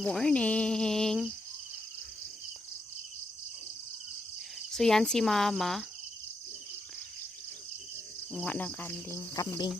morning. So yan si mama. Kumuha ng kanding, kambing.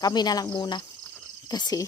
Kami na lang muna. Kasi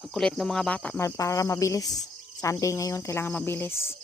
ang kulit ng mga bata para mabilis. Sunday ngayon, kailangan mabilis.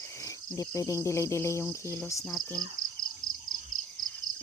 Hindi pwedeng delay-delay yung kilos natin.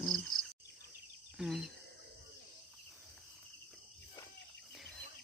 Mm. Mm.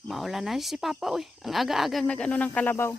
Maulan na si Papa, uy. Ang aga-agang nag-ano ng kalabaw.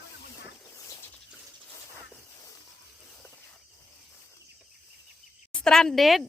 Stranded.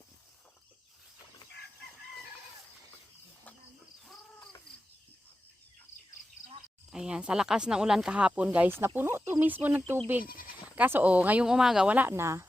Ayan, sa lakas ng ulan kahapon guys, napuno to mismo ng tubig. Kaso oh, ngayong umaga wala na.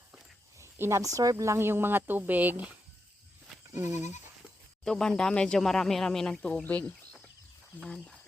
Inabsorb lang yung mga tubig. Mm. Ito banda, medyo marami-rami ng tubig. Ayan.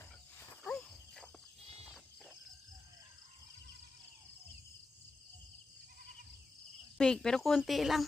Big, pero konti lang.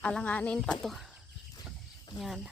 Alanganin pa to. Ayan.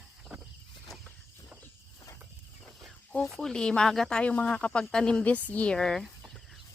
Hopefully, maaga tayong makakapagtanim this year.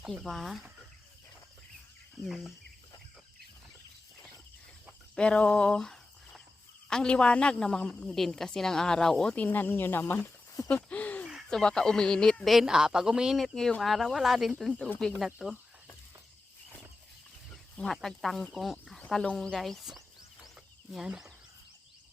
Diba? Hmm. Pero, ang liwanag naman din kasi ng araw. O, tingnan nyo naman. so, baka umiinit din. Ah, pag umiinit ngayong araw, wala din itong tubig na to. Matagtangkong talong, guys. Yan.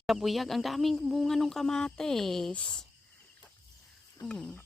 Kabuyag, ang daming bunga ng kamatis. Mm.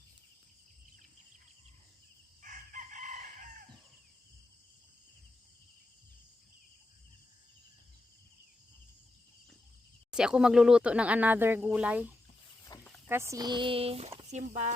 Kasi ako magluluto ng another gulay. Kasi simba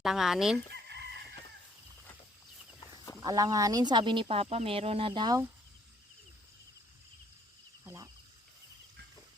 Alanganin. Alanganin, sabi ni Papa, meron na daw. Wala.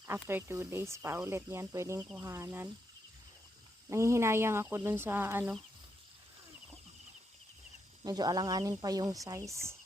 After two days pa ulit yan, pwedeng kuhanan. Nangihinayang ako dun sa ano. Medyo alanganin pa yung size.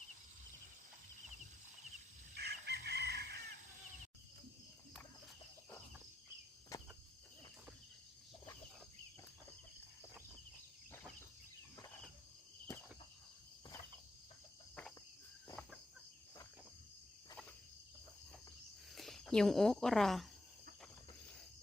Yung okra.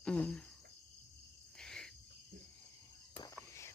Mm.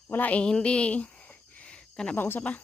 Wala eh, hindi. Kana bang usap pa?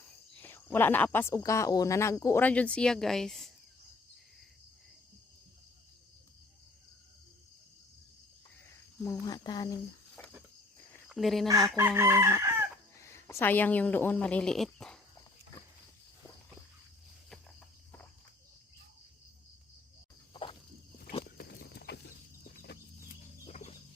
Wala na apas og kaon. Na nagkuura jud siya, guys. Mga tanin. Hindi rin na ako nanguha. Sayang yung doon, maliliit.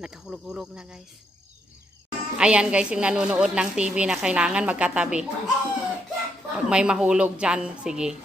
Nagkahulog-hulog na guys. Ayan guys, yung nanonood ng TV na kailangan magkatabi. Pag may mahulog dyan, sige.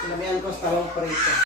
Sinamihan ko sa talong parito.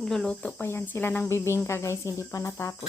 Luluto pa yan sila ng bibingka guys, hindi pa natapos.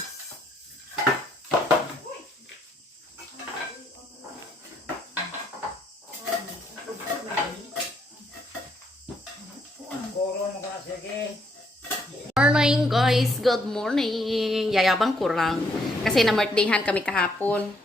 Morning guys, good morning. Yayabang kurang. Kasi na-birthdayhan kami kahapon.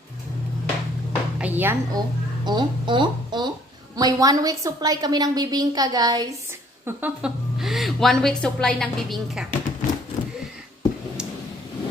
Ayan, oh. oh, oh, oh. May one week supply kami ng bibingka, guys. one week supply ng bibingka.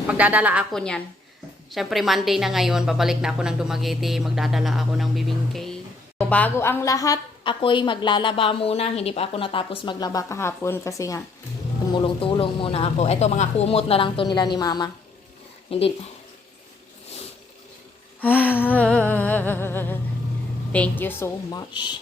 Magdadala ako niyan. Siyempre, Monday na ngayon, babalik na ako ng Dumaguete. Magdadala ako ng bibingkay. Bago ang lahat, ako'y maglalaba muna. Hindi pa ako natapos maglaba kahapon kasi nga, tumulong-tulong muna ako. Ito, mga kumot na lang to nila ni Mama. Hindi... Thank you so much.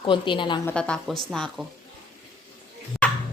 Konti na lang matatapos na ako.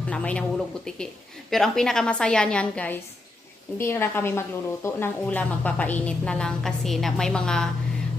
Na may nahulog butiki. Pero ang pinakamasaya niyan, guys, hindi na kami magluluto ng ulam, magpapainit na lang kasi na may mga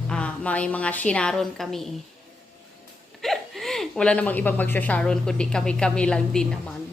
ah, may mga shinaron kami eh. Wala namang ibang magsha-sharon kundi kami-kami lang din naman.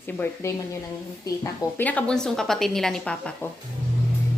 Si birthday man yun ng tita ko. Pinakabunsong kapatid nila ni papa ko.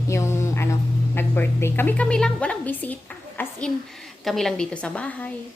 Yung ano, nag-birthday. Kami-kami lang, walang bisita. As in, kami lang dito sa bahay.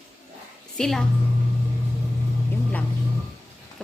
Sila.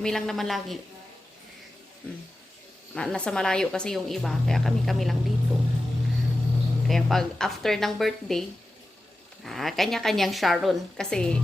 Kami lang naman lagi. Mm. Na- nasa malayo kasi yung iba, kaya kami-kami lang dito. Kaya pag after ng birthday, ah, kanya-kanyang Sharon. Kasi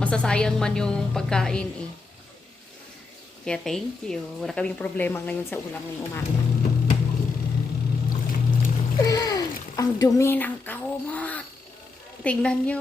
masasayang man yung pagkain eh. Kaya thank you. Wala kaming problema ngayon sa ulam ngayong umaga. Ang dumi ng kahumot. Tingnan nyo.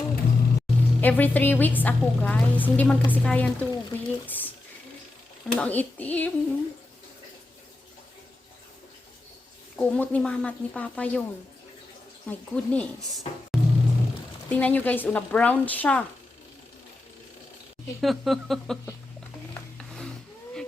Every three weeks ako guys. Hindi man kasi kaya two weeks. Ano ang itim. Kumot ni mama at ni papa yun. My goodness. Tingnan nyo guys, una brown siya.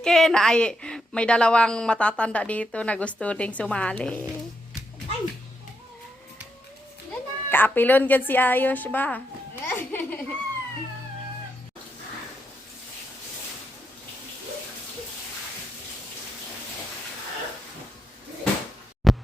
Kaya na ay may dalawang matatanda dito na gusto ding sumali. Kaapilon gan si Ayos ba?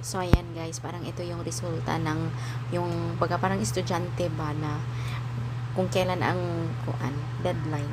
So, ayan guys, parang ito yung resulta ng, yung pagka parang estudyante ba na kung kailan ang kuan, deadline,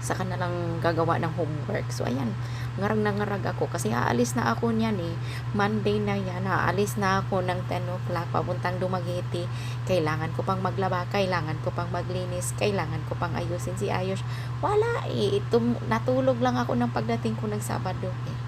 saka na lang gagawa ng homework. So, ayan, ngarang na ngarag ako kasi aalis na ako niyan eh. Monday na yan, aalis na ako ng 10 o'clock, papuntang Dumaguete. Kailangan ko pang maglaba, kailangan ko pang maglinis, kailangan ko pang ayusin si Ayos. Wala eh, Tum- natulog lang ako ng pagdating ko ng Sabado eh.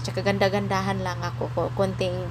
Tsaka ganda-gandahan lang ako. ko- Konting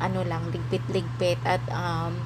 ano lang, ligpit-ligpit at um,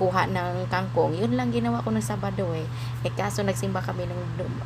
kuha ng kangkong. Yun lang ginawa ko ng Sabado eh. Eh kaso nagsimba kami ng,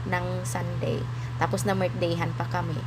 ng Sunday. Tapos na birthdayhan pa kami.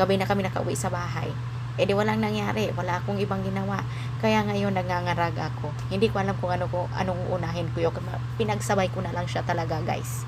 Gabi na kami nakauwi sa bahay. Eh di walang nangyari. Wala akong ibang ginawa. Kaya ngayon nangangarag ako. Hindi ko alam kung ano ko, anong unahin ko. Yung Pinagsabay ko na lang siya talaga guys.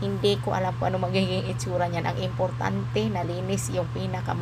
Hindi ko alam kung ano magiging itsura niyan. Ang importante, nalinis yung pinaka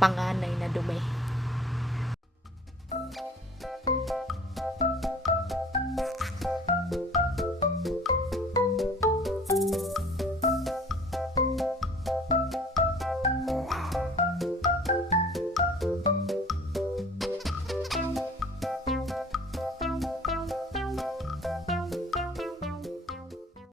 panganay na dumi.